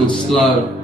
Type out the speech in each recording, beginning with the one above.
called Slow.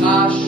acham.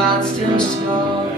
Streamline still.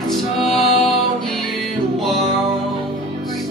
I told you once,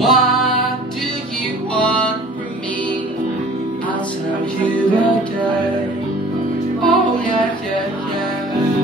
what do you want from me? I'll tell you again. Oh yeah, yeah, yeah.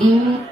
told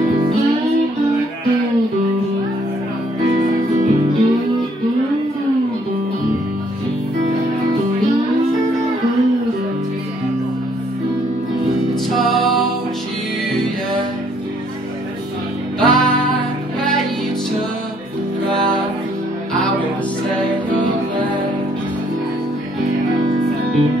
Do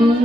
Thank you.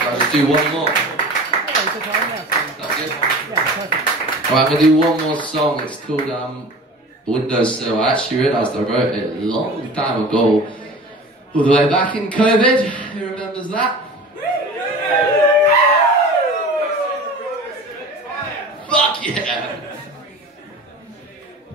Just do one more. Alright, I'm gonna do one more song. It's called um, Windowsill. I actually realised I wrote it a long time ago, all the way back in COVID. Who remembers that? Fuck yeah!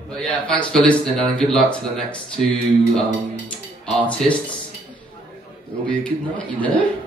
But yeah, thanks for listening and good luck to the next two um, artists. It'll be a good night, you know?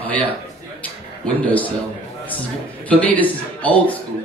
Oh yeah, windowsill. For me, this is old school.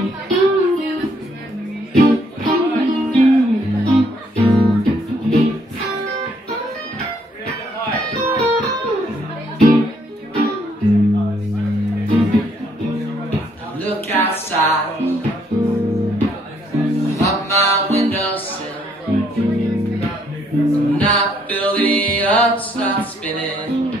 Not building up, start spinning.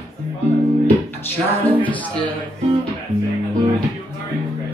I try to be still.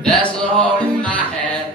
There's a hole in my head,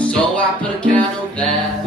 so I put a candle there.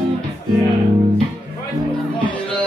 I'm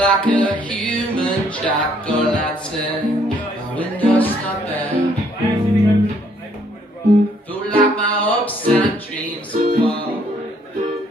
like a human jack-o'-lantern. My window's not there. Feel like my hopes and dreams have all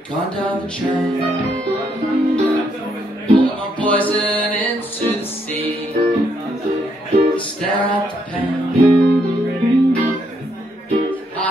gone down the drain.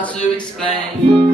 hard to explain.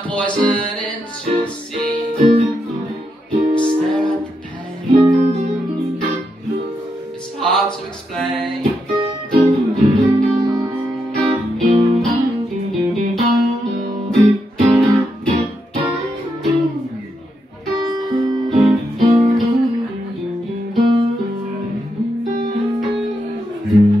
Mm-hmm.